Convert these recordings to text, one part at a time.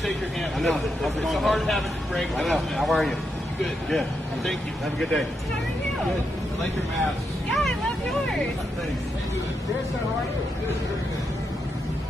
shake your hand. I know. It's, How's it it's a hard habit to break. I know. How are you? Good. Good. Thank you. Have a good day. How are you? Good. I like your mask. Yeah, I love yours. Thanks. How you doing? Good. How are you? Good.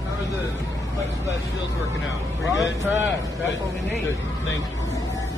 How are the plexiglass shields working out? Pretty good. That's Good. what we need. Good. Thank you.